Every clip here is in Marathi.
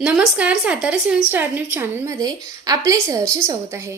नमस्कार सातारा सेवन स्टार न्यूज चॅनलमध्ये आपले सहर्ष स्वागत आहे.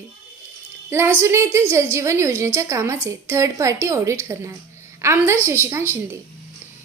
लासुर्णे येथील जलजीवन योजनेच्या कामाचे थर्ड पार्टी ऑडिट करणार आमदार शशिकांत शिंदे.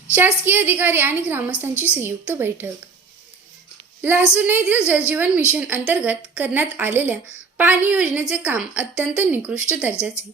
शासकीय अधिकारी आणि ग्रामस्थांची संयुक्त बैठक. लासुर्णे येथील जलजीवन मिशन अंतर्गत करण्यात आलेल्या पाणी योजनेचे काम अत्यंत निकृष्ट दर्जाचे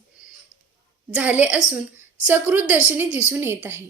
झाले असून सकृत दर्शनी दिसून येत आहे.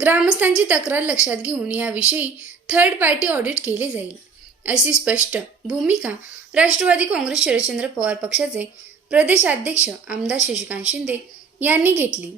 ग्रामस्थांची तक्रार लक्षात घेऊन याविषयी थर्ड पार्टी ऑडिट केले जाईल. अशी स्पष्ट भूमिका राष्ट्रवादी काँग्रेस शरदचंद्र पवार पक्षाचे प्रदेशाध्यक्ष आमदार शशिकांत शिंदे यांनी घेतली.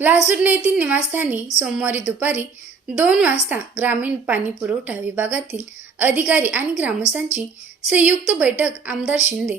लासूर येथील निवासस्थानी सोमवारी दुपारी दोन वाजता ग्रामीण पाणी पुरवठा विभागातील अधिकारी आणि ग्रामस्थांची संयुक्त बैठक आमदार शिंदे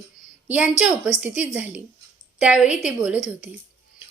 यांच्या उपस्थितीत झाली. त्यावेळी ते बोलत होते.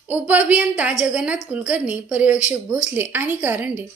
उपअभियंता जगन्नाथ कुलकर्णी पर्यवेक्षक भोसले आणि कारंडे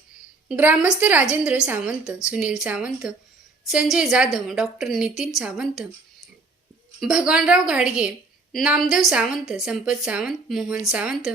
ग्रामस्थ राजेंद्र सावंत सुनील सावंत संजय जाधव डॉक्टर नितीन सावंत भगवानराव घाडगे नामदेव सावंत संपत सावंत मोहन सावंत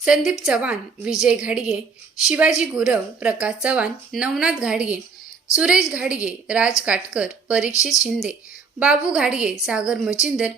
संदीप चव्हाण विजय घाडगे शिवाजी गुरव प्रकाश चव्हाण नवनाथ घाडगे सुरेश घाडगे राज काटकर परीक्षित शिंदे बाबू घाडगे सागर मचिंदर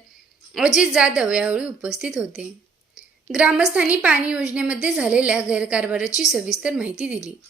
अजित जाधव यावेळी उपस्थित होते. ग्रामस्थांनी पाणी योजनेमध्ये झालेल्या गैरकारभाराची सविस्तर माहिती दिली.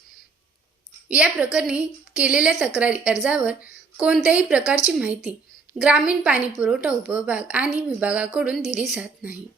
या प्रकरणी केलेल्या तक्रारी अर्जावर कोणत्याही प्रकारची माहिती ग्रामीण पाणी पुरवठा उपविभाग आणि विभागाकडून दिली जात नाही.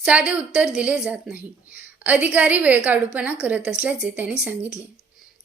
साधे उत्तर दिले जात नाही. अधिकारी वेळकाढूपणा करत असल्याचे त्यांनी सांगितले.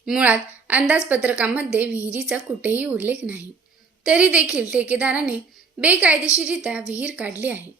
मुळात अंदाजपत्रकामध्ये विहिरीचा कुठेही उल्लेख नाही. तरी देखील ठेकेदाराने बेकायदेशीरित्या विहीर काढली आहे.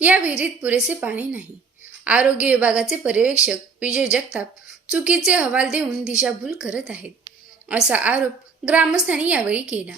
या विहिरीत पुरेसे पाणी नाही. आरोग्य विभागाचे पर्यवेक्षक विजय जगताप चुकीचे अहवाल देऊन दिशाभूल करत आहेत असा आरोप ग्रामस्थांनी यावेळी केला.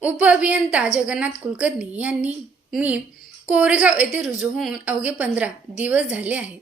उपअभियंता जगन्नाथ कुलकर्णी यांनी मी कोरेगाव येथे रुजू होऊन अवघे पंधरा दिवस झाले आहेत.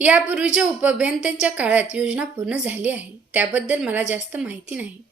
यापूर्वीच्या उपअभियंत्यांच्या काळात योजना पूर्ण झाली आहे त्याबद्दल मला जास्त माहिती नाही.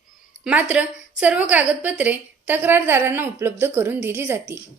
मात्र सर्व कागदपत्रे तक्रारदारांना उपलब्ध करून दिली जातील.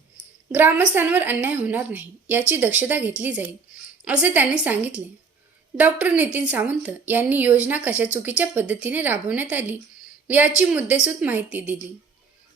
ग्रामस्थांवर अन्याय होणार नाही याची दक्षता घेतली जाईल असे त्यांनी सांगितले. डॉक्टर नितीन सावंत यांनी योजना कशा चुकीच्या पद्धतीने राबवण्यात आली याची मुद्देसूद माहिती दिली.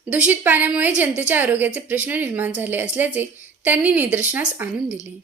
दूषित पाण्यामुळे जनतेच्या आरोग्याचे प्रश्न निर्माण झाले असल्याचे त्यांनी निदर्शनास आणून दिले.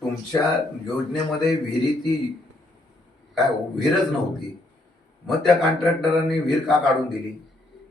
तुमच्या योजनेमध्ये विहिरीची काय विहीरच नव्हती. मग त्या कॉन्ट्रॅक्टरांनी विहीर का काढून दिली?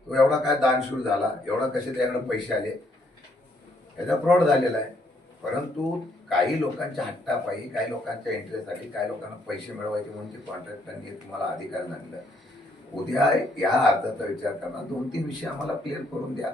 तो एवढा काय दानशूर झाला? एवढा कसे त्याकडे पैसे आले? याचा फ्रॉड झालेला आहे. परंतु काही लोकांच्या हट्टापायी काही लोकांच्या इंटरेस्टसाठी काही लोकांना पैसे मिळवायचे म्हणून ते कॉन्ट्रॅक्टरांनी तुम्हाला अधिकार आणलं उद्या या अर्जाचा विचार करणार. दोन तीन विषय आम्हाला क्लिअर करून द्या.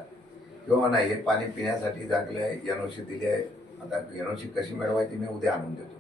किंवा नाही हे पाणी पिण्यासाठी जागले आहे एनओसी दिली आहे. आता एनओसी कशी मिळवायची मी उद्या आणून देतो.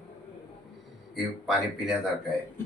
की पाणी पिण्यासारखं आहे.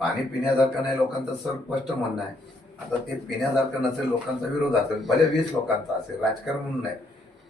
पाणी पिण्यासारखं नाही लोकांचं सर स्पष्ट म्हणणं आहे. आता ते पिण्यासारखं नसेल लोकांचा विरोध असेल भले वीस लोकांचा असेल राजकारण म्हणून नाही.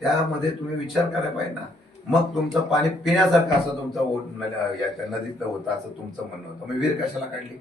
त्यामध्ये तुम्ही विचार करायला पाहिजे ना. मग तुमचं पाणी पिण्यासारखं असं तुमचं म्हणजे नदीतलं होतं असं तुमचं म्हणणं होतं. मग विहीर कशाला काढली?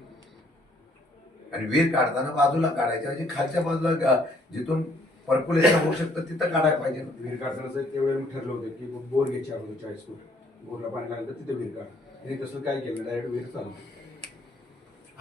आणि विहीर काढताना बाजूला काढायची म्हणजे खालच्या बाजूला जिथून पर्क्युलेशन होऊ शकतं तिथं काढायला पाहिजे. विहीर काढताना तेवढे ठरलं होतं की बोर घ्यायची अगोदर चाळीस फूट. बोरला पाणी लागलं तर तिथे विहीर काढ. तसं काय केलं? डायरेक्ट विहीर चालू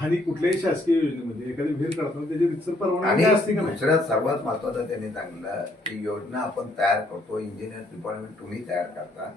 आणि कुठल्याही शासकीय योजनेमध्ये एखादी विहीर काढताना त्याची रितसर परवानगी असते का नाही? दुसऱ्यात सर्वात महत्वाचं त्यांनी सांगितलं की योजना आपण तयार करतो इंजिनियर डिपार्टमेंट तुम्ही तयार करता.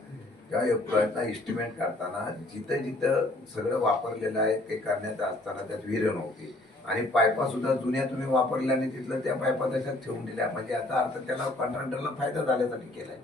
एक प्रयत्न इस्टिमेट करताना जिथं जिथं सगळं वापरलेलं आहे ते करण्याचं असताना त्यात विहीर नव्हती. आणि पायपा सुद्धा जुन्या तुम्ही वापरल्या आणि तिथलं त्या पायपा तशात ठेवून दिल्या. म्हणजे आता अर्थ त्याला कॉन्ट्रॅक्टरला फायदा झाल्यासाठी केलाय.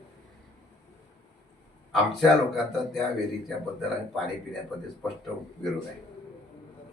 आमच्या लोकांचा त्या विहिरीच्या बद्दल आणि पाणी पिण्याबद्दल स्पष्ट विरोध आहे.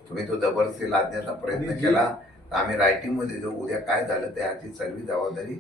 तुम्ही तो जबरदस्ती लादण्याचा प्रयत्न केला. तर आम्ही रायटिंगमध्ये जो उद्या काय झालं त्याची सर्व जबाबदारी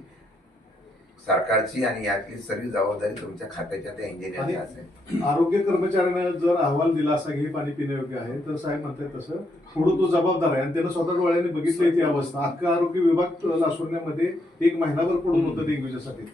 सरकारची आणि यातली सर्व जबाबदारी तुमच्या खात्याच्या त्या इंजिनियरची आणि- असेल. आरोग्य कर्मचाऱ्याने जर अहवाल दिला असा की हे पाणी पिण्यायोग्य आहे तर साहेब म्हणतात तसं. पुढे तो जबाबदार आहे आणि त्यानं स्वतः डोळ्याने बघितली ती अवस्था. अख्खा आरोग्य विभाग लासवण्यामध्ये एक महिनाभर पडून होतं डेंग्यूच्यासाठी.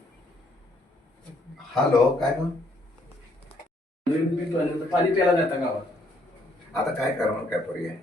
हॅलो काय मग पाणी प्यायला जाता गावात. आता काय करणार काय पर्याय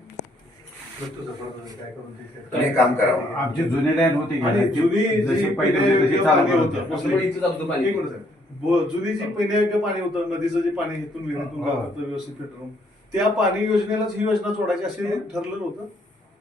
काम करावं आमची जुनी लाईन होती आणि जुनी ती जशी जी पहिले होती तशी पिण्यायोग्य चालू पाणी करत होतं. होती. त्यामुळे इथं जातो पाणी एक मिनिट साहेब. ब- जुनी जी पिण्यायोग्य पाणी होतं नदीचं जे पाणी इथून विहिरीतून हा. गावात व्यवस्थित फिटवून त्या पाणी योजनेलाच ही योजना सोडायची असे ठरलं होतं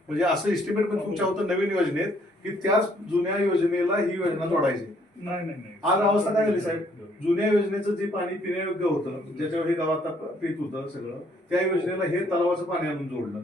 म्हणजे असं एस्टिमेट पण तुमच्या होतं नवीन योजनेत की त्याच जुन्या योजनेला ही योजना जोडायची. नाही नाही नाही. आज अवस्था काय झाली साहेब? जुन्या योजनेचं जे पाणी पिण्यायोग्य होतं ज्याच्यावर हे गावात आता पीत होतं सगळं त्या योजनेला हे तलावाचं पाणी आणून जोडलं.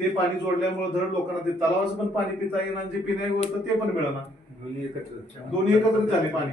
ते पाणी जोडल्यामुळे धड लोकांना ते तलावाचं पण पाणी पिता आणि जे पिण्यायोग्य होतं ते पण मिळणार दोन्ही एकत्र दोन्ही एकत्रित झाले पाणी.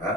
हा?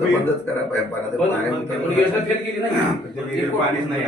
तर बंदच करा पाण्याचं बंद- पाणी बंद- नाही.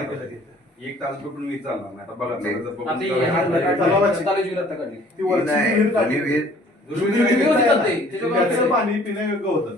एक तास कुठून वीज चालणार नाही आता बघा नाही. जर बघून आता हे चालणार हात नाही. काढले. तलावाची. तलावाची विहीर आता काढली. ती वरची नाही, विहीर जुनी काढली. विहीर जुनी जुनी विहीर विहीर काढली. होती ते. त्याच्यावर त्याचं काय? पाणी पिण्यायोग्य होतं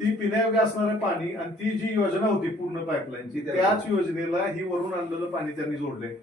ती पिण्यायोग्य असणारं पाणी आणि ती जी योजना होती पूर्ण पाईपलाईनची त्याच योजनेला ही वरून आणलेलं पाणी त्यांनी जोडले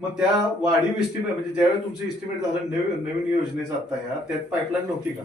मग त्या वाढीव इस्टिमेट म्हणजे ज्यावेळी तुमचं इस्टिमेट झालं नवीन नवीन योजनेचं आता ह्या त्यात पाईपलाईन नव्हती का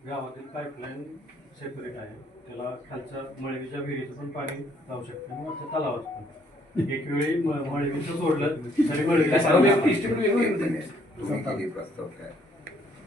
गावातील पाईपलाईन सेपरेट आहे त्याला खालच्या मळवीच्या विहिरीचं पण पाणी जाऊ शकतं आणि वरच्या तलावाचं पण. एक वेळी म- मळवीचं सोडलं तरी मळवी. तुम्ही? प्रस्ताव काय?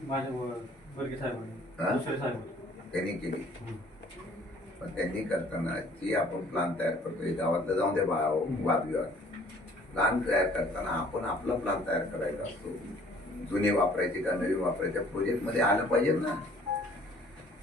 माझ्या व- वर्गे हा? साहेबांनी. दुसरे साहेब त्यांनी केली. पण त्यांनी करताना जी आपण प्लान तयार करतोय गावातलं जाऊन दे बा वादविवाद. प्लान तयार करताना आपण आपला प्लान तयार करायचा असतो. जुने वापरायचे का नवीन वापरायचे? प्रोजेक्टमध्ये आलं पाहिजे ना.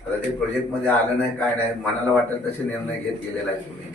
आता ते प्रोजेक्टमध्ये आलं नाही काय नाही मनाला वाटेल तसे निर्णय घेत गेलेला आहे तुम्ही.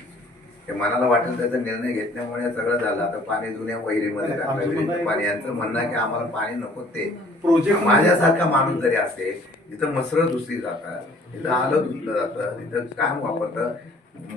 ते मनाला वाटेल त्याचा निर्णय घेतल्यामुळे सगळं झालं. आता पाणी जुन्या वहिरीमध्ये टाकलं पाणी यांचं म्हणणं आहे की आम्हाला पाणी नको ते. प्रोजेक्ट माझ्यासारखा माणूस जरी असेल तिथं मसरं दुसरी जातात तिथं आलं धुतलं जातं तिथं काम वापरतं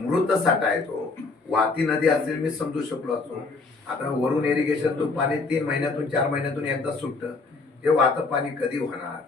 मृत साठा आहे तो. वाती नदी असेल मी समजू शकलो असतो. आता वरून इरिगेशन तो पाणी तीन महिन्यातून चार महिन्यातून एकदा सुटतं. ते वाहतं पाणी कधी होणार?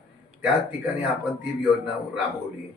त्याच ठिकाणी आपण ती योजना राबवली.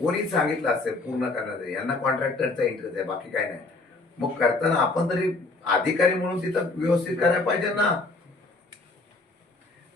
कोणी सांगितलं असेल पूर्ण करण्यात यांना कॉन्ट्रॅक्टरचा इंटरेस्ट आहे बाकी काय नाही. मग करताना आपण तरी अधिकारी म्हणून तिथं व्यवस्थित करायला पाहिजे ना.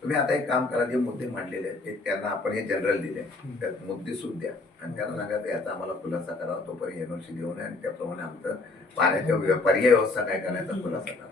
तुम्ही आता एक काम करा जे मुद्दे मांडलेले आहेत त्यांना आपण हे जनरल दिले. त्यात मुद्दे सुद्धा द्या. आणि त्यांना सांगा की याचा आम्हाला खुलासा करा तोपर्यंत एनओसी नये आणि त्याप्रमाणे आमचं पाण्याच्या पर्याय व्यवस्था काय करण्याचा खुलासा करा.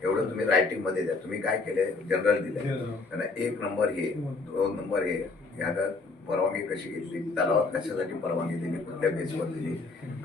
एवढं तुम्ही रायटिंगमध्ये द्या. तुम्ही काय केले जनरल दिले त्यांना एक नंबर हे दोन नंबर हे हे आता परवानगी कशी घेतली? तलावात कशासाठी परवानगी दिली? कुठल्या बेसवर दिली?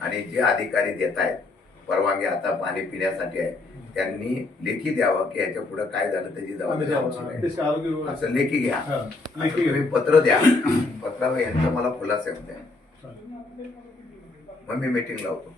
आणि जे अधिकारी देत आहेत परवानगी आता पाणी पिण्यासाठी आहे त्यांनी लेखी द्यावं की याच्यापुढे काय झालं त्याची जबाबदारी असं लेखी घ्या. हा, तुम्ही पत्र द्या. पत्रावर यांचं मला खुलासा द्या मग मी मीटिंग लावतो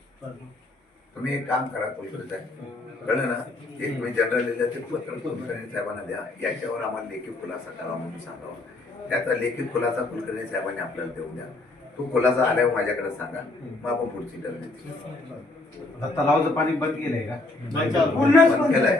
तुम्ही एक काम करा कुलकर्णी साहेब. कळलं ना? एक मी जनरल लिहिलं ते पत्र कुलकर्णी साहेबांना द्या. याच्यावर आम्हाला लेखी खुलासा करा म्हणून सांगावं त्याचा लेखी खुलासा कुलकर्णी साहेबांनी आपल्याला देऊन द्या. तो खुलासा आल्यावर माझ्याकडे सांगा. मग आपण पुढची आता तलावाचं पाणी बंद केलंय का. बंद केलंय.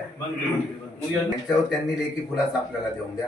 त्यांच्यावर त्यांनी लेखी खुलासा आपल्याला देऊन द्या.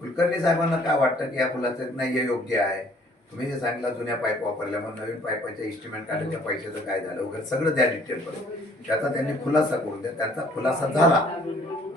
कुलकर्णी साहेबांना काय वाटतं की या खुलासात नाही हे योग्य आहे? तुम्ही जे सांगितलं जुन्या पाईप वापरल्या मग नवीन पाईपाच्या इस्टिमेट काढलं त्या पैशाचं काय झालं वगैरे सगळं द्या डिटेल करून त्याचा त्यांनी खुलासा करून द्या त्यांचा खुलासा झाला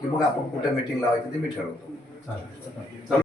की मग आपण कुठं मिटिंग लावायची ते मी ठरवतो.